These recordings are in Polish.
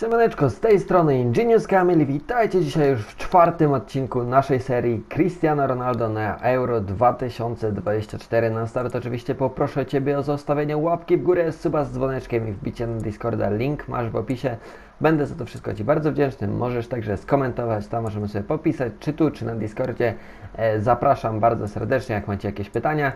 Siemaneczko, z tej strony Ingenious Kamil. Witajcie dzisiaj już w czwartym odcinku naszej serii Cristiano Ronaldo na Euro 2024. Na start oczywiście poproszę Ciebie o zostawienie łapki w górę, suba z dzwoneczkiem i wbicie na Discorda. Link masz w opisie. Będę za to wszystko Ci bardzo wdzięczny. Możesz także skomentować, tam możemy sobie popisać, czy tu, czy na Discordzie. E, Zapraszam bardzo serdecznie, jak macie jakieś pytania.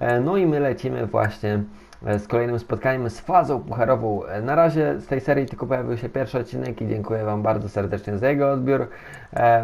E, No i my lecimy właśnie z kolejnym spotkaniem z fazą pucharową. Na razie z tej serii tylko pojawił się pierwszy odcinek i dziękuję Wam bardzo serdecznie za jego odbiór,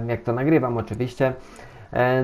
jak to nagrywam oczywiście.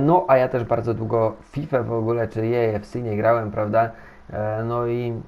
No a ja też bardzo długo FIFA w ogóle, czy EFC nie grałem, prawda? No i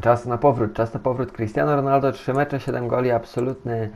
czas na powrót, czas na powrót. Cristiano Ronaldo, 3 mecze, 7 goli, absolutny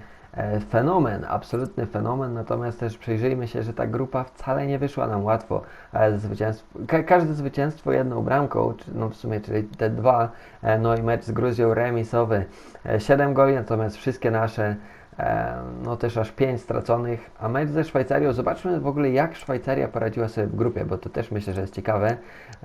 fenomen, absolutny fenomen, natomiast też przyjrzyjmy się, że ta grupa wcale nie wyszła nam łatwo. E, Zwycięstwo, ka każde zwycięstwo jedną bramką, no w sumie, czyli te dwa, e, no i mecz z Gruzją remisowy, e, 7 goli, natomiast wszystkie nasze, e, no też aż 5 straconych, a mecz ze Szwajcarią, zobaczmy w ogóle jak Szwajcaria poradziła sobie w grupie, bo to też myślę, że jest ciekawe.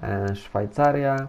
E, Szwajcaria,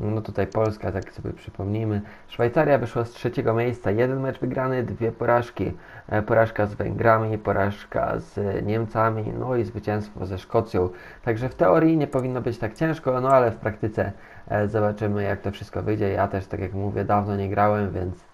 no tutaj Polska, tak sobie przypomnijmy. Szwajcaria wyszła z trzeciego miejsca. Jeden mecz wygrany, dwie porażki. E, Porażka z Węgrami, porażka z Niemcami, no i zwycięstwo ze Szkocją. Także w teorii nie powinno być tak ciężko, no ale w praktyce e, zobaczymy jak to wszystko wyjdzie. Ja też, tak jak mówię, dawno nie grałem, więc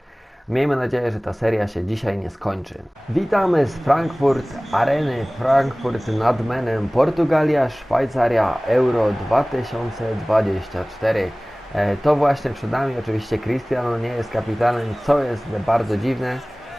Miejmy nadzieję, że ta seria się dzisiaj nie skończy. Witamy z Frankfurt Areny, Frankfurt nad Menem, Portugalia, Szwajcaria, Euro 2024. E, To właśnie przed nami, oczywiście Cristiano nie jest kapitanem, co jest bardzo dziwne.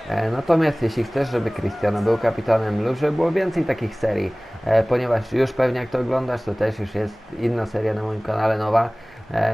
E, Natomiast jeśli chcesz, żeby Cristiano był kapitanem lub żeby było więcej takich serii, e, ponieważ już pewnie jak to oglądasz, to też już jest inna seria na moim kanale nowa,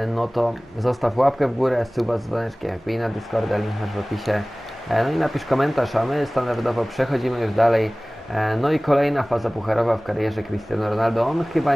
no to zostaw łapkę w górę, suba z dzwoneczkiem, wbij na Discorda, link masz w opisie. E, No i napisz komentarz, a my standardowo przechodzimy już dalej. E, No i kolejna faza pucharowa w karierze Cristiano Ronaldo. On chyba,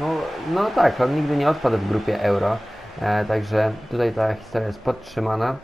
no, no tak, on nigdy nie odpadł w grupie Euro, e, także tutaj ta historia jest podtrzymana.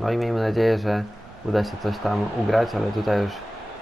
No i miejmy nadzieję, że uda się coś tam ugrać, ale tutaj już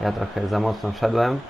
ja trochę za mocno wszedłem.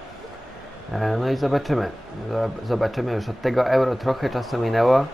E, No i zobaczymy. Zob- Zobaczymy już od tego euro trochę czasu minęło,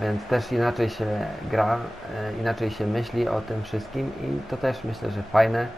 więc też inaczej się gra, e, inaczej się myśli o tym wszystkim i to też myślę, że fajne.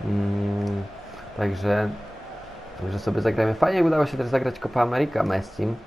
Mm, Także, także sobie zagramy. Fajnie udało się też zagrać Copa America Messim.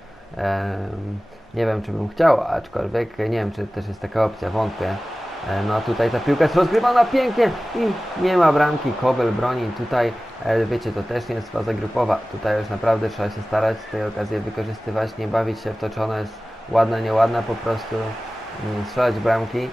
Nie wiem, czy bym chciał, aczkolwiek nie wiem, czy też jest taka opcja, wątpię. E, No a tutaj ta piłka jest rozgrywana pięknie i nie ma bramki, Kobel broni. Tutaj, e, wiecie, to też nie jest faza grupowa. Tutaj już naprawdę trzeba się starać tej okazji wykorzystywać, nie bawić się w to, czy jest ładna, nieładna, po prostu mm, strzelać bramki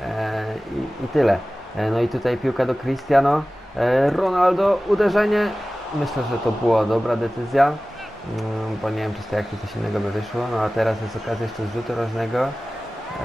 e, i, i tyle. E, No i tutaj piłka do Cristiano. E, Ronaldo, uderzenie. Myślę, że to była dobra decyzja, mm, bo nie wiem, czy z akcji coś innego by wyszło. No a teraz jest okazja jeszcze z rzutu rożnego.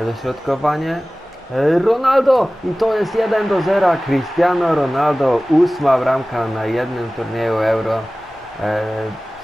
Dośrodkowanie. Ronaldo! I to jest 1 do 0. Cristiano Ronaldo, ósma bramka na jednym turnieju Euro.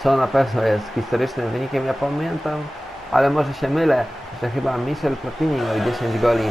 Co na pewno jest historycznym wynikiem. Ja pamiętam, ale może się mylę, że chyba Michel Platini miał 10 goli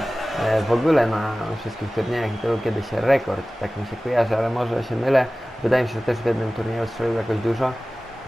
e, w ogóle na wszystkich turniejach i to był kiedyś rekord. Tak mi się kojarzy, ale może się mylę. Wydaje mi się, że też w jednym turnieju strzelił jakoś dużo.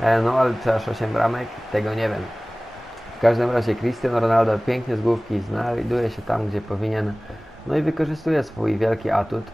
E, No ale czy aż 8 bramek? Tego nie wiem. W każdym razie Cristiano Ronaldo pięknie z główki znajduje się tam, gdzie powinien, no i wykorzystuje swój wielki atut.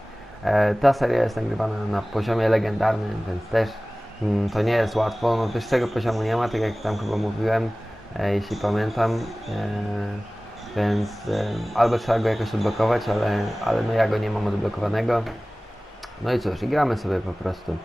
E, ta seria jest nagrywana na poziomie legendarnym, więc też mm, to nie jest łatwo. No, wyższego poziomu nie ma, tak jak tam chyba mówiłem, jeśli pamiętam. E, więc e, albo trzeba go jakoś odblokować, ale, ale no ja go nie mam odblokowanego. No i cóż, i gramy sobie po prostu.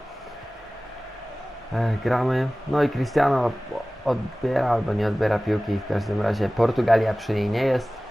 E, gramy. No i Cristiano odbiera albo nie odbiera piłki. W każdym razie Portugalia przy niej nie jest.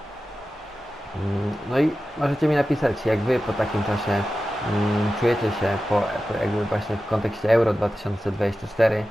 Mm, No i możecie mi napisać, jak wy po takim czasie mm, czujecie się po, jakby właśnie w kontekście Euro 2024.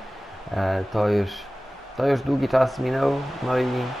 E, to już to już długi czas minął. No i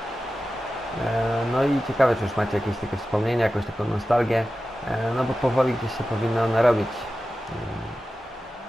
e, no i ciekawe, czy już macie jakieś takie wspomnienia, jakąś taką nostalgię. E, no bo powoli gdzieś się powinno narobić. Mm,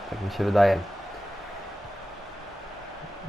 Tak mi się wydaje.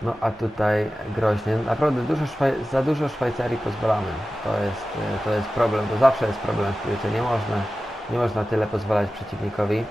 No a tutaj groźnie. Naprawdę dużo za dużo Szwajcarii pozwalamy. To jest, e, to jest problem, to zawsze jest problem w piłce. Nie można, nie można tyle pozwalać przeciwnikowi.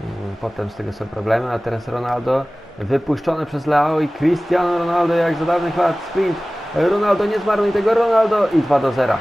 Mm, Potem z tego są problemy, a teraz Ronaldo wypuszczony przez Leao i Cristiano Ronaldo jak za dawnych lat sprint. Ronaldo nie zmarnuj tego Ronaldo i 2 do 0.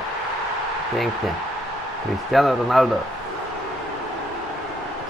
Pięknie. Cristiano Ronaldo.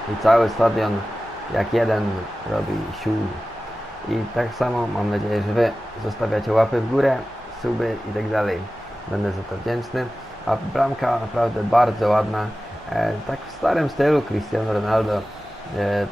i cały stadion jak jeden robi sił. I tak samo mam nadzieję, że Wy zostawiacie łapy w górę, suby i tak dalej. Będę za to wdzięczny. A bramka naprawdę bardzo ładna. E, tak w starym stylu Cristiano Ronaldo,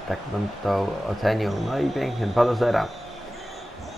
tak bym to ocenił. No i pięknie, 2 do 0.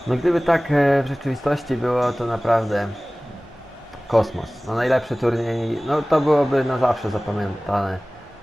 No gdyby tak e, w rzeczywistości było, to naprawdę kosmos. No najlepszy turniej, no to byłoby na zawsze zapamiętane.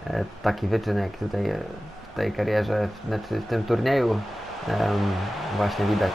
E, taki wyczyn jak tutaj e, w tej karierze, znaczy w tym turnieju właśnie widać.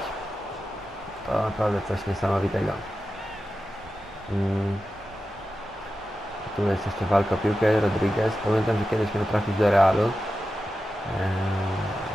To naprawdę coś niesamowitego. Mm. Tu jest jeszcze walka o piłkę, Rodriguez. Pamiętam, że kiedyś miał trafić do Realu.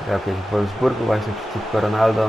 Grał kiedyś w Wolfsburgu właśnie przeciwko Ronaldo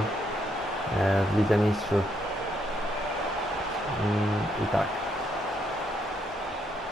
e, w Lidze Mistrzów. Mm, I tak.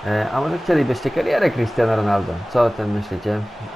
E, A może chcielibyście karierę Cristiano Ronaldo? Co o tym myślicie?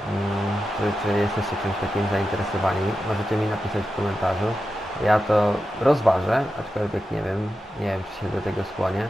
Mm, Czy, czy jesteście czymś takim zainteresowani? Możecie mi napisać w komentarzu. Ja to rozważę, aczkolwiek nie wiem, nie wiem czy się do tego skłonię.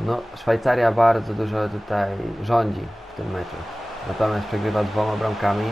No, Szwajcaria bardzo dużo tutaj rządzi w tym meczu. Natomiast przegrywa dwoma bramkami.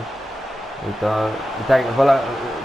I to i tak wola,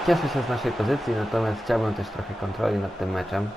cieszę się z naszej pozycji, natomiast chciałbym też trochę kontroli nad tym meczem.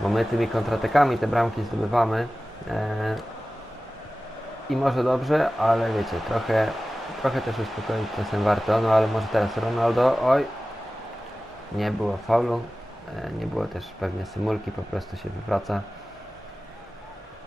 Bo my tymi kontratakami te bramki zdobywamy. E, I może dobrze, ale wiecie, trochę, trochę też uspokoić czasem warto. No ale może teraz Ronaldo, oj, nie było faulu, e, nie było też pewnie symulki, po prostu się wywraca.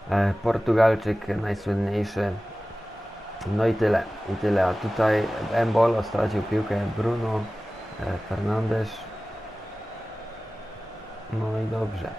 E, Portugalczyk najsłynniejszy. No i tyle, i tyle. A tutaj Embolo stracił piłkę, Bruno e, Fernandes. No i dobrze.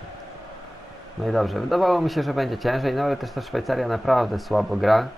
No i dobrze. Wydawało mi się, że będzie ciężej, no ale też ta Szwajcaria naprawdę słabo gra.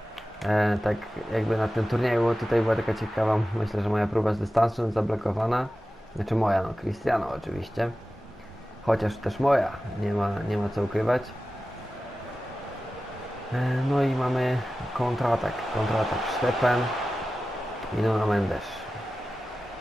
E, tak jakby na tym turnieju tutaj była taka ciekawa, myślę, że moja próba z dystansu zablokowana. Znaczy moja, no Cristiano oczywiście. Chociaż też moja, nie ma, nie ma co ukrywać. E, No i mamy kontratak, kontratak Stepen i Nuno Mendes.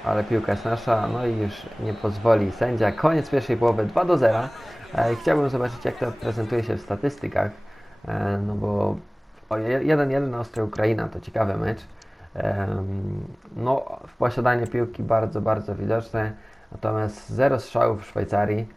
Ale piłka jest nasza, no i już nie pozwoli sędzia. Koniec pierwszej połowy 2 do 0. E, Chciałbym zobaczyć jak to prezentuje się w statystykach, e, no bo o, je- 1-1 Austria-Ukraina to ciekawy mecz. No, w posiadanie piłki bardzo, bardzo widoczne, natomiast zero strzałów w Szwajcarii.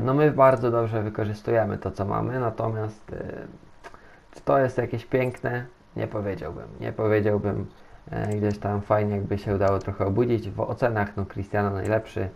No my bardzo dobrze wykorzystujemy to, co mamy, natomiast czy to jest jakieś piękne? Nie powiedziałbym. Nie powiedziałbym. E, Gdzieś tam fajnie jakby się udało trochę obudzić. W ocenach no Cristiano najlepszy.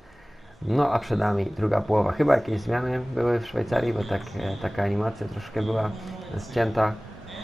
No a przed nami druga połowa. Chyba jakieś zmiany były w Szwajcarii, bo tak, e, taka animacja troszkę była ścięta.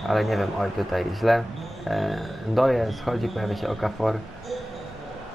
Ale nie wiem, oj tutaj źle. E, Ndoje schodzi, pojawia się Okafor.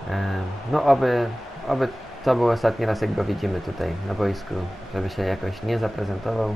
E, no oby, oby to był ostatni raz jak go widzimy tutaj na boisku, żeby się jakoś nie zaprezentował.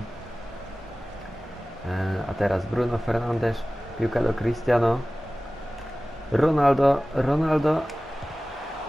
E, A teraz Bruno Fernandes, piłka do Cristiano. Ronaldo, Ronaldo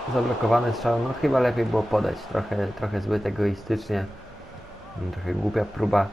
zablokowany strzał, no chyba lepiej było podać, trochę, trochę zbyt egoistycznie, Mm, trochę głupia próba.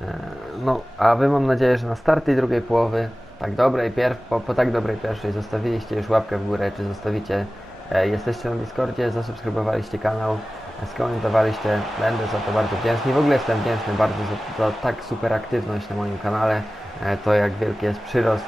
E, No, a Wy mam nadzieję, że na start tej drugiej połowy, tak dobrej pierw, po, po tak dobrej pierwszej zostawiliście już łapkę w górę, czy zostawicie, e, jesteście na Discordzie, zasubskrybowaliście kanał, skomentowaliście, będę za to bardzo wdzięczny. W ogóle jestem wdzięczny bardzo za, za tak super aktywność na moim kanale, e, to jak wielki jest przyrost,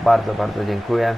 bardzo, bardzo dziękuję,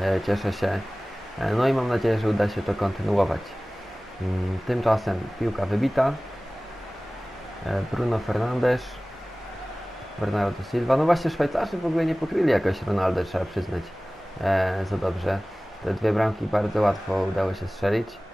e, cieszę się, e, no i mam nadzieję, że uda się to kontynuować. Mm, Tymczasem piłka wybita. Bruno Fernandes, Bernardo Silva. No właśnie Szwajcarzy w ogóle nie pokryli jakoś Ronaldo, trzeba przyznać, za dobrze. Te dwie bramki bardzo łatwo udało się strzelić.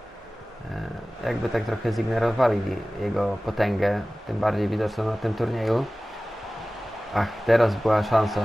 E, jakby tak trochę zignorowali jego potęgę, tym bardziej widoczną na tym turnieju. Ach, teraz była szansa.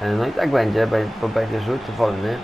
E, no i tak będzie, bo będzie rzut wolny.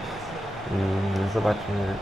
Mm, Zobaczmy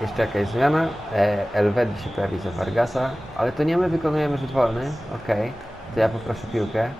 jeszcze jakaś zmiana. E, Elvedi się pojawi za Vargasa, ale to nie my wykonujemy rzut wolny. Okej, to ja poproszę piłkę.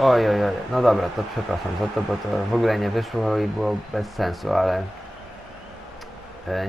Oj, oj, oj. No dobra, to przepraszam za to, bo to w ogóle nie wyszło i było bez sensu, ale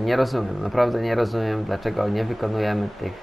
nie rozumiem, naprawdę nie rozumiem, dlaczego nie wykonujemy tych.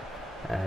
E,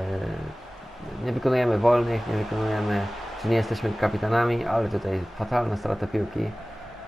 nie wykonujemy wolnych, nie wykonujemy, czy nie jesteśmy kapitanami, ale tutaj fatalna strata piłki.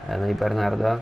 E, no i Bernardo.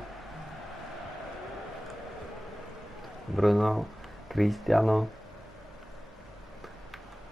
Bruno, Cristiano.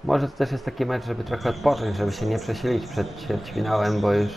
Może to też jest taki mecz, żeby trochę odpocząć, żeby się nie przesilić przed ćwierćfinałem, bo już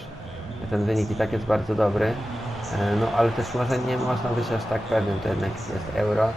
ten wynik i tak jest bardzo dobry. E, No ale też może nie można być aż tak pewnym, to jednak jest euro.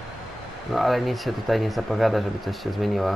No ale nic się tutaj nie zapowiada, żeby coś się zmieniło.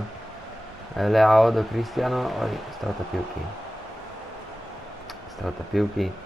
E, Leao do Cristiano, oj, strata piłki. Strata piłki.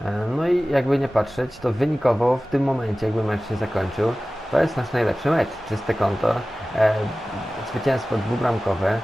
E, No i jakby nie patrzeć, to wynikowo w tym momencie, jakby mecz się zakończył, to jest nasz najlepszy mecz. Czyste konto, e, zwycięstwo dwubramkowe.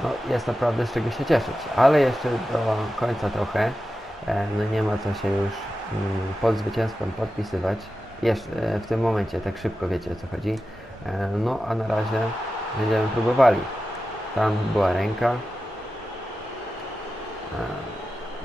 No jest naprawdę z czego się cieszyć, ale jeszcze do końca trochę. E, no nie ma co się już pod zwycięstwem podpisywać. Jeszcze e, w tym momencie, tak szybko wiecie o co chodzi. E, no a na razie będziemy próbowali. Tam była ręka. E,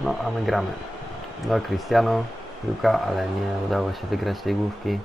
no a my gramy. No Cristiano, piłka, ale nie udało się wygrać tej główki.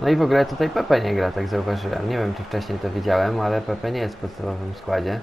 No i w ogóle tutaj Pepe nie gra, tak zauważyłem. Nie wiem, czy wcześniej to widziałem, ale Pepe nie jest w podstawowym składzie.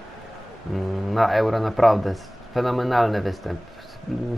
Mm, Na Euro naprawdę fenomenalny występ.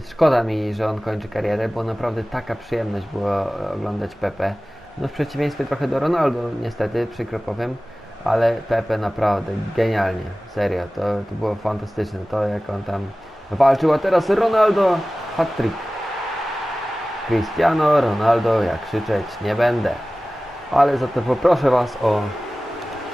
Szkoda mi, że on kończy karierę, bo naprawdę taka przyjemność było e, oglądać Pepe. No w przeciwieństwie trochę do Ronaldo, niestety, przykro powiem, ale Pepe naprawdę genialnie, serio, to, to było fantastyczne, to jak on tam walczył, a teraz Ronaldo, hat-trick. Cristiano Ronaldo, jak krzyczeć nie będę. Ale za to poproszę Was o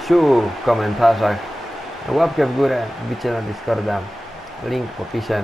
siu w komentarzach, łapkę w górę, bicie na Discorda, link w opisie.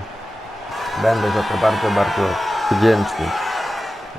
Będę za to bardzo, bardzo wdzięczny.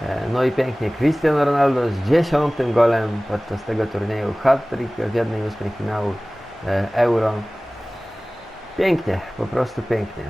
E, No i pięknie, Cristiano Ronaldo z dziesiątym golem podczas tego turnieju, hat-trick w jednej ósmej finału e, Euro. Pięknie, po prostu pięknie.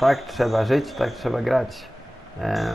Tak trzeba żyć, tak trzeba grać. E,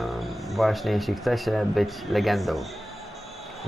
właśnie jeśli chce się być legendą.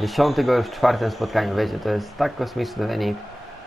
Dziesiąty gol w czwartym spotkaniu, wiecie, to jest tak kosmiczny wynik.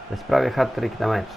To jest prawie hat-trick na mecz.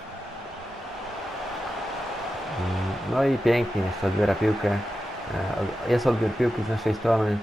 No i pięknie jeszcze odbiera piłkę. E, Jest odbiór piłki z naszej strony.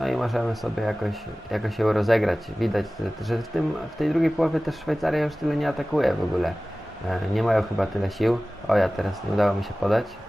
No i możemy sobie jakoś, jakoś ją rozegrać. Widać, że- że w, tym, w tej drugiej połowie też Szwajcaria już tyle nie atakuje w ogóle. E, Nie mają chyba tyle sił. O, ja teraz nie udało mi się podać.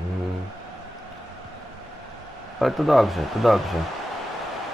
Mm. Ale to dobrze, to dobrze.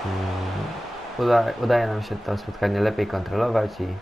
Mm. Uda, udaje nam się to spotkanie lepiej kontrolować i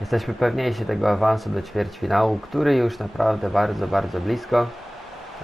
jesteśmy pewniejsi tego awansu do ćwierćfinału, który już naprawdę bardzo, bardzo blisko.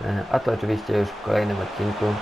E, A to oczywiście już w kolejnym odcinku.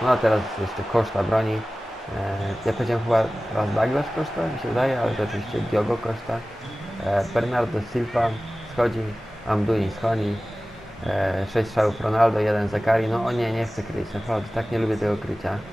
No a teraz jeszcze Koszta broni. E, Ja powiedziałem chyba raz Douglas Koszta, mi się wydaje, ale to oczywiście Diogo Koszta. E, Bernardo Silva schodzi, Amduni schodzi. E, 6 strzałów Ronaldo, jeden Zakari. No o nie, nie chcę kryć, naprawdę tak nie lubię tego krycia.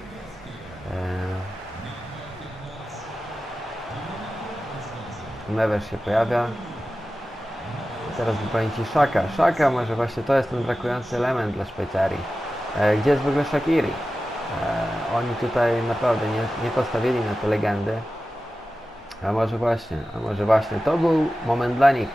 Neves się pojawia. Teraz wybroni ci Szaka. Szaka może właśnie to jest ten brakujący element dla Szwajcarii. E, gdzie jest w ogóle Shakiri? E, oni tutaj naprawdę nie, nie postawili na te legendy. A może właśnie, a może właśnie to był moment dla nich.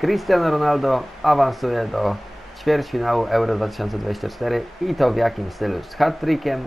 Cristiano Ronaldo awansuje do ćwierćfinału Euro 2024 i to w jakim stylu? Z hat-trickiem,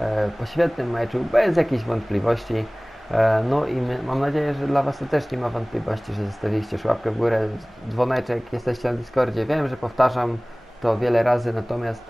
e, po świetnym meczu, bez jakichś wątpliwości. E, No i my, mam nadzieję, że dla Was to też nie ma wątpliwości, że zostawiliście łapkę w górę, dzwoneczek, jesteście na Discordzie. Wiem, że powtarzam to wiele razy, natomiast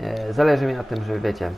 e, zależy mi na tym, żeby wiecie,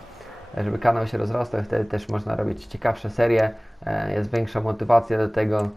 żeby kanał się rozrastał wtedy też można robić ciekawsze serie, e, jest większa motywacja do tego.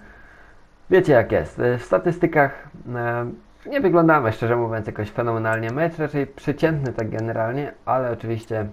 Wiecie jak jest. E, W statystykach e, nie wyglądamy, szczerze mówiąc, jakoś fenomenalnie. Mecz raczej przeciętny tak generalnie, ale oczywiście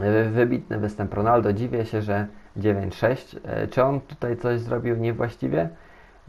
e, wybitny występ Ronaldo. Dziwię się, że 9-6. E, Czy on tutaj coś zrobił niewłaściwie?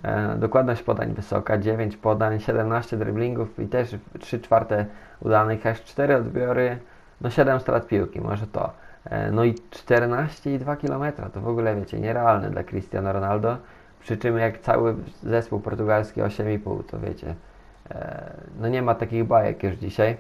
E, Dokładność podań wysoka, 9 podań, 17 driblingów i też 3 czwarte udanych, aż 4 odbiory, no 7 strat piłki, może to. E, No i 14,2 km, to w ogóle wiecie, nierealne dla Cristiano Ronaldo. Przy czym jak cały zespół portugalski 8,5, to wiecie, no nie ma takich bajek już dzisiaj.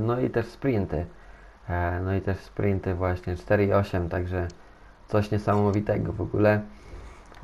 No i też sprinty. E, No i też sprinty właśnie 4,8, także coś niesamowitego w ogóle.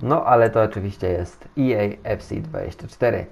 No ale to oczywiście jest EA FC 24.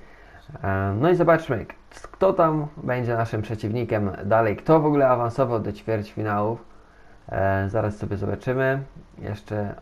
E, No i zobaczmy, kto tam będzie naszym przeciwnikiem dalej, kto w ogóle awansował do ćwierćfinałów. E, Zaraz sobie zobaczymy. Jeszcze,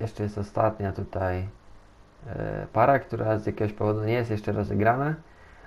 jeszcze jest ostatnia tutaj para, która z jakiegoś powodu nie jest jeszcze rozegrana.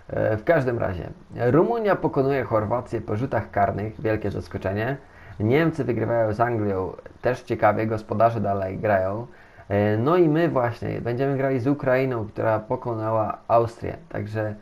E, W każdym razie, Rumunia pokonuje Chorwację po rzutach karnych, wielkie zaskoczenie. Niemcy wygrywają z Anglią, też ciekawie, gospodarze dalej grają. E, No i my właśnie będziemy grali z Ukrainą, która pokonała Austrię. Także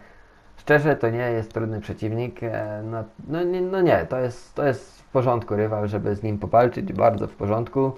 szczerze to nie jest trudny przeciwnik. E, No, no, nie, no nie, to jest, to jest w porządku rywal, żeby z nim powalczyć, bardzo w porządku.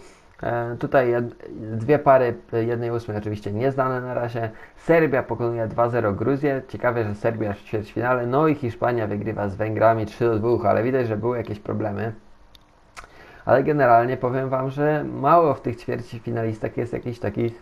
E, Tutaj dwie pary, jednej ósmej oczywiście nieznane na razie. Serbia pokonuje 2-0 Gruzję. Ciekawe, że Serbia w ćwierćfinale. No i Hiszpania wygrywa z Węgrami 3-2, ale widać, że były jakieś problemy. Ale generalnie powiem Wam, że mało w tych ćwierćfinalistach jest jakichś takich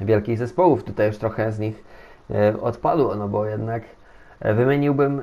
wielkich zespołów. Tutaj już trochę z nich e, odpadło, no bo jednak e, wymieniłbym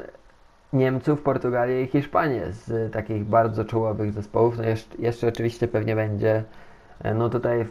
Niemców, Portugalię i Hiszpanię z takich bardzo czołowych zespołów. No jeszcze, jeszcze oczywiście pewnie będzie, e, no tutaj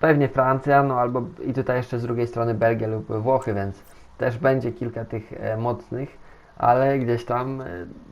pewnie Francja, no albo i tutaj jeszcze z drugiej strony Belgia lub Włochy, więc też będzie kilka tych e, mocnych, ale gdzieś tam e,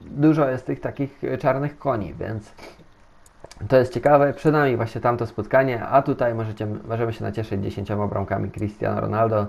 dużo jest tych takich czarnych koni, więc to jest ciekawe. Przed nami właśnie tamto spotkanie, a tutaj możecie, możemy się nacieszyć 10 bramkami Cristiano Ronaldo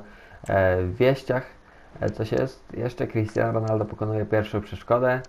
w wieściach. E, coś jest? Jeszcze Cristiano Ronaldo pokonuje pierwszą przeszkodę.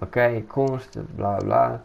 Ok, kunszt, bla bla.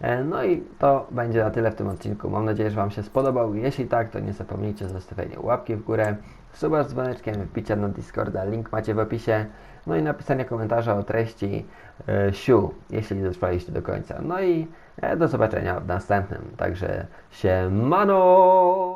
E, no i to będzie na tyle w tym odcinku. Mam nadzieję, że Wam się spodobał. Jeśli tak, to nie zapomnijcie zostawienia łapki w górę, suba z dzwoneczkiem, wbicia na Discorda, link macie w opisie. No i napisania komentarza o treści e, siu, jeśli dotrwaliście do końca. No i e, do zobaczenia w następnym. Także się mano!